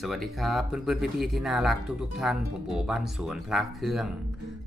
สวัสดีครับ เพื่อนๆพี่ๆที่น่ารักทุกๆทท่าน ผมโอบ้านสวนพระเครื่อง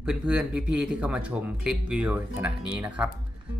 เพื่อนๆพี่ๆที่เข้ามาชมคลิปวิดีโอขณะนี้นะครับ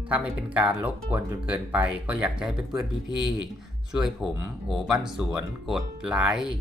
ถ้าไม่เป็นการรบกวนจนเกินไป ก็อยากจะให้เพื่อนๆพี่ๆช่วยผมโอบ้านสวน กดไลค์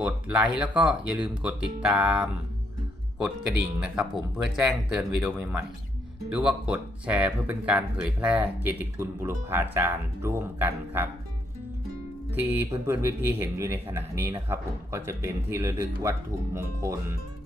กดไลค์แล้วก็อย่าลืมกดติดตาม กดกระดิ่งนะครับ ผมเพื่อแจ้งเตือนวิดีโอใหม่ๆ หรือว่ากดแชร์เพื่อเป็นการเผยแพร่เกียรติคุณบุรพาจารย์ร่วมกันครับ ที่เพื่อนๆพี่ๆเห็นอยู่ในขณะนี้นะครับผมก็จะเป็นที่ระลึกวัตถุมงคล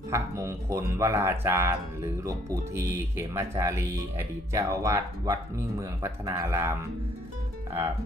พระมงคล วราจารย์ หรือหลวงปู่ทีเขมาจารี อดีตเจ้าอาวาสวัดมิ่งเมืองพัฒนาราม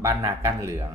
บ้านนากั้นเหลือง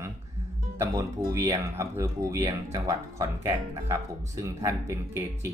ตำบลภูเวียงอำเภอภูเวียง จังหวัดขอนแก่นนะครับผมซึ่งท่านเป็นเกจิ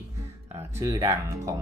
ชื่อดังของ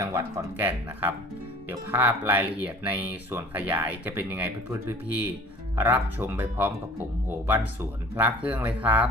จังหวัดขอนแก่นนะครับ เดี๋ยวภาพรายละเอียดในส่วนขยายจะเป็นยังไงเพื่อนๆพี่ๆรับชมไปพร้อมกับผมโหบ้านสวนพระเครื่องเลยครับ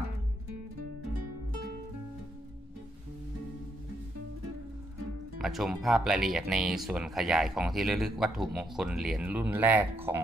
มาชมภาพรายละเอียดในส่วนขยายของที่ระลึกวัตถุมงคลเหรียญรุ่นแรกของ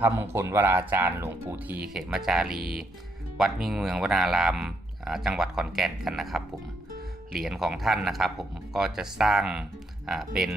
พระมงคลวราจารย์หลวงปู่ทีเขมจารี วัดมิ่งเมืองวนาราม จังหวัดขอนแก่นกันนะครับผมเหรียญของท่านนะครับผมก็จะสร้างเป็น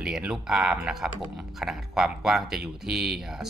เหรียญรูปอาร์มนะครับผมขนาดความกว้างจะอยู่ที่อ่า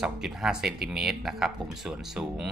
2.5 เซนติเมตรนะครับผมส่วนสูง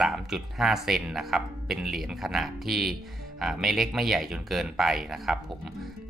3.5 เซนนะครับเป็นเหรียญขนาดที่ไม่เล็กไม่ใหญ่จนเกินไปนะครับผม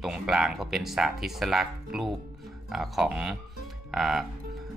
ตรงกลางก็เป็นสาธิสลักษ์รูปอของ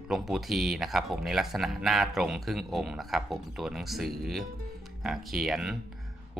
หลวงปู่ทีนะครับผมในลักษณะหน้าตรงครึ่งองค์นะครับผมตัวหนังสืออเขียน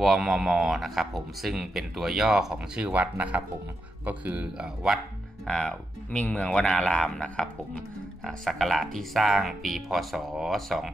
วมมนะครับผมซึ่งเป็นตัวย่อของชื่อวัดนะครับผมก็คืออวัด มิ่งเมืองวนารามนะครับผมสักราชที่สร้างปีพศ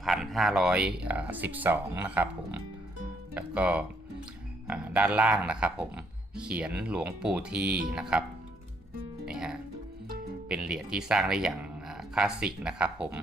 2512 นะครับผม แล้วก็ด้านล่างนะครับผมเขียนหลวงปู่ที่นะครับนี่ฮะเป็นเหรียญที่สร้างได้อย่างคลาสสิกนะครับผม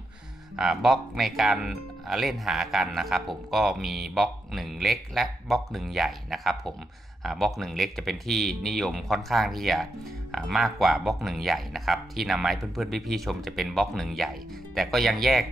บล็อกในการเล่นหากันนะครับผมก็มีบล็อก 1 เล็กและบล็อก 1 ใหญ่นะครับผมบล็อก 1 เล็กจะเป็นที่นิยมค่อนข้างที่จะมากกว่าบล็อกหนึ่งใหญ่นะครับที่นำมาให้เพื่อนๆพี่ๆชมจะเป็นบล็อกหนึ่งใหญ่ แต่ก็ยังแยก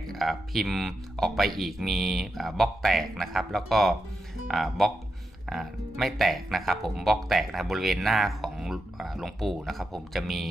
พิมพ์ออกไปอีกมีบล็อกแตกนะครับแล้วก็บล็อก ไม่แตกนะครับผมบล็อกแตกนะบริเวณหน้าของหลวงปู่นะครับผมจะมี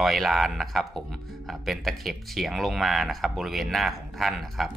รอยลานนะครับผมเป็นตะเข็บเฉียงลงมานะครับ บริเวณหน้าของท่านนะครับ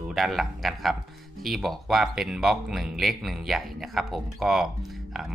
ดูด้านหลังกันครับ ที่บอกว่าเป็นบล็อกหนึ่งเล็กหนึ่งใหญ่นะครับ ผมก็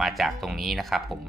มาจากตรงนี้นะครับผม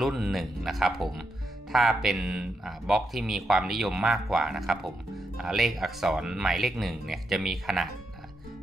รุ่นหนึ่งนะครับผมถ้าเป็นบล็อกที่มีความนิยมมากกว่านะครับผมเลขอักษรหมายเลขหนึ่งเนี่ยจะมีขนาด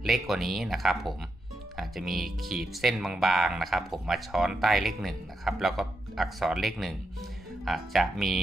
เล็กกว่านี้นะครับผม จจะมีขีดเส้นบางๆนะครับ ผมมาช้อนใต้เลขหนึ่งนะครับแล้วก็อักษรเลขหนึ่งอาจจะมี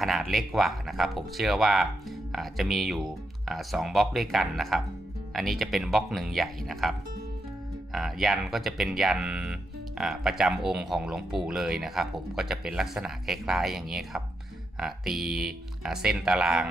ขนาดเล็กกว่านะครับ ผมเชื่อว่าจะมีอยู่อ่าสองบล็อกด้วยกันนะครับ อันนี้จะเป็นบล็อกหนึ่งใหญ่นะครับยันก็จะเป็นยันประจำองค์ของหลวงปู่เลยนะครับ ผมก็จะเป็นลักษณะคล้ายๆอย่างนี้ครับตีเส้นตาราง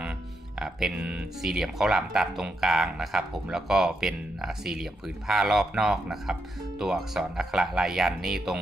เป็นสี่เหลี่ยมข้าวหลามตัดตรงกลางนะครับ ผมแล้วก็เป็นสี่เหลี่ยมผืนผ้ารอบนอกนะครับ ตัวอักษรอักขระลายยันนี่ตรง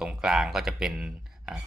ตรงกลางก็จะเป็น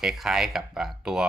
คล้ายๆกับตัว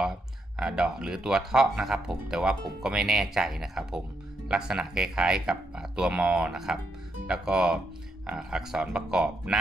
ดอกหรือตัวเทาะนะครับ ผมแต่ว่าผมก็ไม่แน่ใจนะครับ ผมลักษณะคล้ายๆกับตัวมอนะครับ แล้วก็อักษรประกอบณ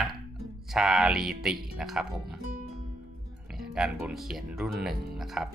ชาลีตินะครับ ผมด้านบนเขียนรุ่นหนึ่งนะครับ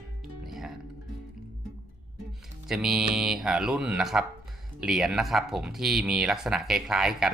จะมีรุ่นนะครับเหรียญนะครับผมที่มีลักษณะคล้ายๆกัน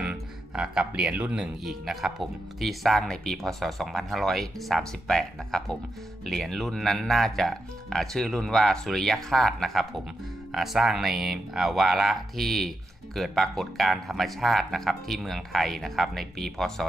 กับเหรียญรุ่นหนึ่งอีกนะครับผมที่สร้างในปีพศ 2538 นะครับผมเหรียญรุ่นนั้นน่าจะชื่อรุ่นว่าสุริยคาตนะครับผมสร้างในวาระที่เกิดปรากฏการธรรมชาตินะครับที่เมืองไทยนะครับในปีพศ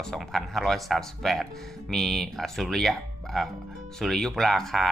2538 มีอ่าสุริยสุริยุปราคา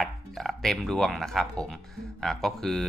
เต็มดวงนะครับผมก็คือ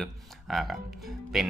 เป็น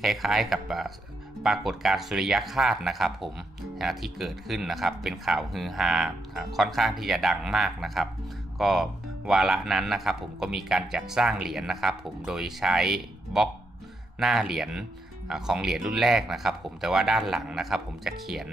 คล้ายๆกับปรากฏการณ์สุริยคาตนะครับผมที่เกิดขึ้นนะครับ เป็นข่าวฮือฮาค่อนข้างที่จะดังมากนะครับ ก็วาระนั้นนะครับ ผมก็มีการจัดสร้างเหรียญนะครับ ผมโดยใช้บล็อกหน้าเหรียญของเหรียญรุ่นแรกนะครับ ผมแต่ว่าด้านหลังนะครับ ผมจะเขียน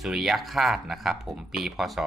สุริยคาตนะครับ ผมปีพศ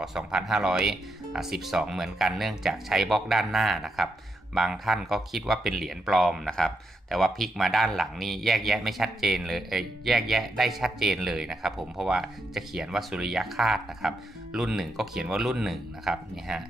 2512 เหมือนกันเนื่องจากใช้บล็อกด้านหน้านะครับ บางท่านก็คิดว่าเป็นเหรียญปลอมนะครับ แต่ว่าพลิกมาด้านหลังนี่แยกแยะไม่ชัดเจนเลยเแยกแยะได้ชัดเจนเลยนะครับ ผมเพราะว่าจะเขียนว่าสุริยคาตนะครับ รุ่นหนึ่งก็เขียนว่ารุ่นหนึ่งนะครับนี่ฮะ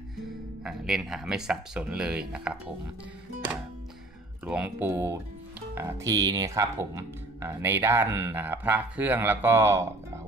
เล่นหาไม่สับสนเลยนะครับ ผมหลวงปู่ทีนี่ครับผมในด้านพระเครื่องแล้วก็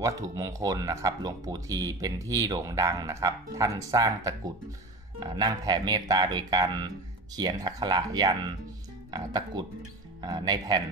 วัตถุมงคลนะครับหลวงปู่ทีเป็นที่โด่งดังนะครับ ท่านสร้างตะกุดนั่งแผ่เมตตาโดยการ เขียนอักขระยันตะกุดในแผ่น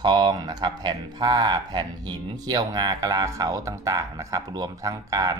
ทองนะครับ แผ่นผ้าแผ่นหินเขี้ยวงากลาเขาต่างๆนะครับ รวมทั้งการ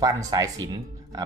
ฟันสายสิน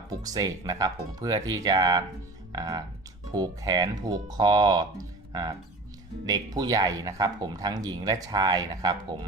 ปลุกเสกนะครับ ผมเพื่อที่จะผูกแขนผูกคออเด็กผู้ใหญ่นะครับ ผมทั้งหญิงและชายนะครับ ผม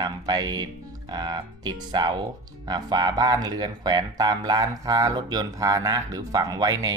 นำไป ติดเสาฝาบ้านเรือนแขวนตามร้านค้ารถยนต์พาหนะ หรือฝังไว้ใน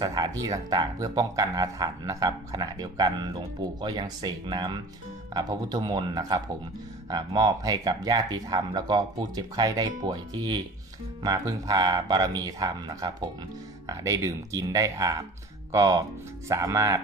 สถานที่ต่างๆ เพื่อป้องกันอาถรรพ์นะครับ ขณะเดียวกันหลวงปู่ก็ยังเสกน้ำอ่าพระพุทธมนต์นะครับผมอมอบให้กับญาติธรรม แล้วก็ผู้เจ็บไข้ได้ป่วยที่มาพึ่งพาบารมีธรรมนะครับผมได้ดื่มกินได้อาบ ก็สามารถ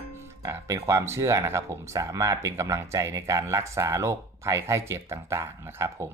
เป็นความเชื่อนะครับผมสามารถเป็นกำลังใจในการรักษาโรคภัยไข้เจ็บต่างๆนะครับผม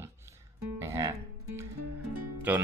นะฮะจน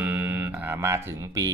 มาถึงปี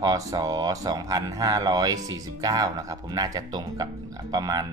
พศ 2549 นะครับผมน่าจะตรงกับประมาณ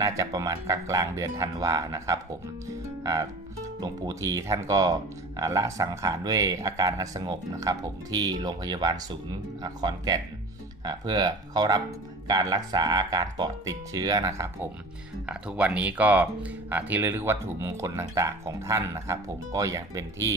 น่าจะประมาณกลางกลางเดือนธันวานะครับผมหลวงปู่ทีท่านก็ละสังขารด้วยอาการอันสงบนะครับผมที่โรงพยาบาลศูนย์ขอนแก่นเพื่อเข้ารับ การรักษาอาการปอดติดเชื้อนะครับผมทุกวันนี้ก็ที่ระลึกวัตถุมงคลต่างๆของท่านนะครับ ผมก็ยังเป็นที่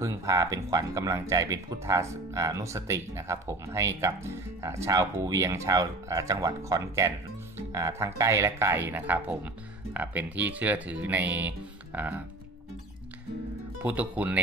พึ่งพาเป็นขวัญกำลังใจเป็นพุทธานุสตินะครับ ผมให้กับชาวภูเวียงชาวจังหวัดขอนแก่นทั้งใกล้และไกลนะครับ ผมเป็นที่เชื่อถือในอพุทธคุณใน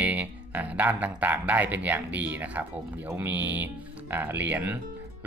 ด้านต่างๆ ได้เป็นอย่างดีนะครับ ผมเดี๋ยวมีเหรียญ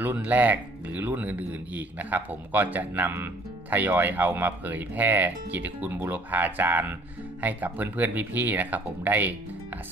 รุ่นแรกหรือรุ่นอื่นๆอีกนะครับ ผมก็จะนำทยอยเอามาเผยแพร่กิตคุณบุรพาจารย์ ให้กับเพื่อนๆพี่ๆนะครับ ผมได้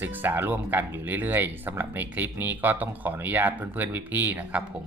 ศึกษาร่วมกันอยู่เรื่อยๆสำหรับในคลิปนี้ก็ต้องขออนุญาตเพื่อนๆพี่ๆนะครับ ผม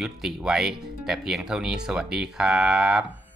ยุติไว้ แต่เพียงเท่านี้สวัสดีครับ